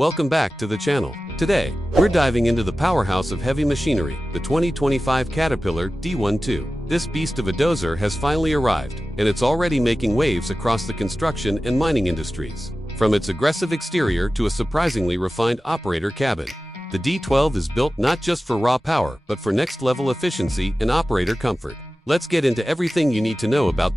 Welcome back to the channel. Today, we're diving into the powerhouse of heavy machinery, the 2025 Caterpillar D12. This beast of a dozer has finally arrived, and it's already making waves across the construction and mining industries. From its aggressive exterior to a surprisingly refined operator cabin, the D12 is built not just for raw power, but for next-level efficiency and operator comfort. Let's get into everything you need to know about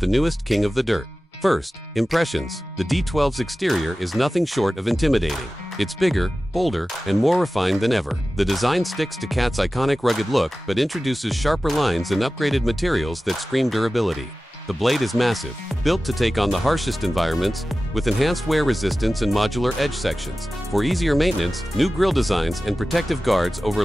the newest king of the dirt. First, impressions. The D12's exterior is nothing short of intimidating. It's bigger, bolder, and more refined than ever. The design sticks to Cat's iconic rugged look but introduces sharper lines and upgraded materials that scream durability. The blade is massive, built to take on the harshest environments, with enhanced wear resistance and modular edge sections. For easier maintenance, new grille designs and protective guards over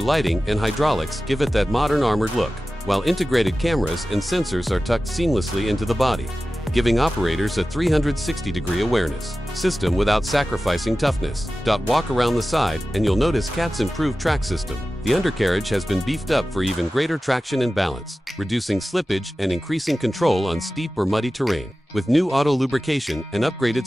lighting and hydraulics give it that modern armored look, while integrated cameras and sensors are tucked seamlessly into the body giving operators a 360-degree awareness system without sacrificing toughness. Walk around the side and you'll notice CAT's improved track system. The undercarriage has been beefed up for even greater traction and balance, reducing slippage and increasing control on steep or muddy terrain. With new auto lubrication and upgraded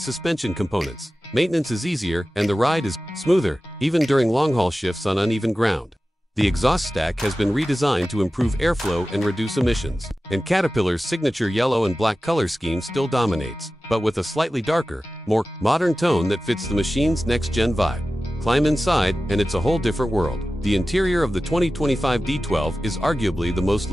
suspension components, maintenance is easier and the ride is smoother, even during long-haul shifts on uneven ground. The exhaust stack has been redesigned to improve airflow and reduce emissions, and Caterpillar's signature yellow and black color scheme still dominates, but with a slightly darker, more modern tone that fits the machine's next-gen vibe. Climb inside, and it's a whole different world. The interior of the 2025 D12 is arguably the most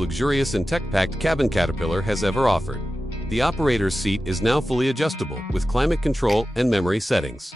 luxurious and tech-packed cabin Caterpillar has ever offered. The operator's seat is now fully adjustable, with climate control and memory settings.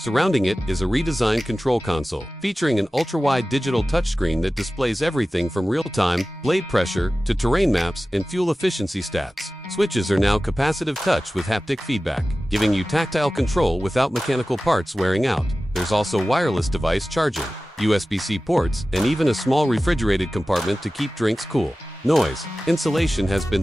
Surrounding it is a redesigned control console, featuring an ultra-wide digital touchscreen that displays everything from real-time, blade pressure, to terrain maps and fuel efficiency stats. Switches are now capacitive touch with haptic feedback, giving you tactile control without mechanical parts wearing out. There's also wireless device charging, USB-C ports, and even a small refrigerated compartment to keep drinks cool. Noise. Insulation has been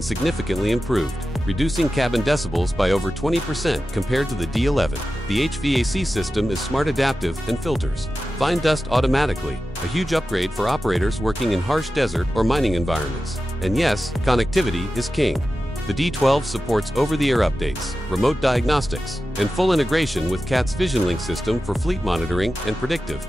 significantly improved, reducing cabin decibels by over 20% compared to the D11. The HVAC system is smart adaptive and filters. Fine dust automatically, a huge upgrade for operators working in harsh desert or mining environments. And yes, connectivity is king. The D12 supports over-the-air updates, remote diagnostics, and full integration with CAT's VisionLink system for fleet monitoring and predictive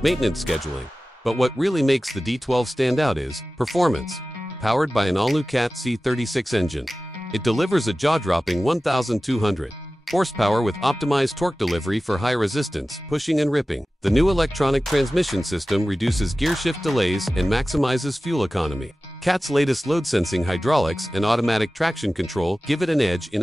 maintenance scheduling. But what really makes the D12 stand out is performance powered by an all-new CAT C36 engine. It delivers a jaw-dropping 1,200 horsepower with optimized torque delivery for high resistance, pushing and ripping. The new electronic transmission system reduces gear shift delays and maximizes fuel economy. CAT's latest load-sensing hydraulics and automatic traction control give it an edge in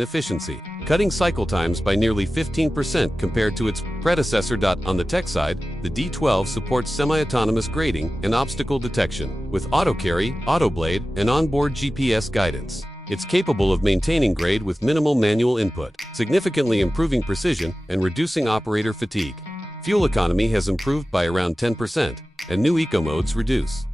efficiency, cutting cycle times by nearly 15% compared to its predecessor. On the tech side, the D12 supports semi-autonomous grading and obstacle detection, with auto carry, auto blade, and onboard GPS guidance. It's capable of maintaining grade with minimal manual input, significantly improving precision and reducing operator fatigue. Fuel economy has improved by around 10%, and new eco modes reduce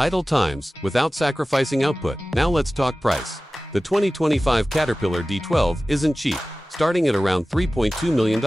idle times without sacrificing output. Now let's talk price. The 2025 Caterpillar D12 isn't cheap, starting at around $3.2 million,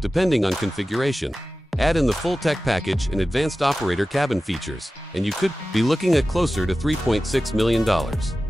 depending on configuration. Add in the full tech package and advanced operator cabin features, and you could be looking at closer to $3.6 million.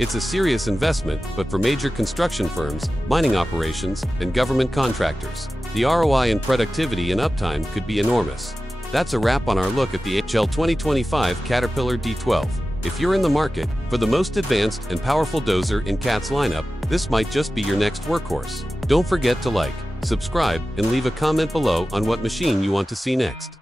It's a serious investment, but for major construction firms, mining operations, and government contractors, the ROI in productivity and uptime could be enormous. That's a wrap on our look at the HL 2025 Caterpillar D12. If you're in the market for the most advanced and powerful dozer in CAT's lineup, this might just be your next workhorse. Don't forget to like, subscribe, and leave a comment below on what machine you want to see next.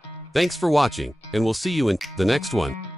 Thanks for watching, and we'll see you in the next one.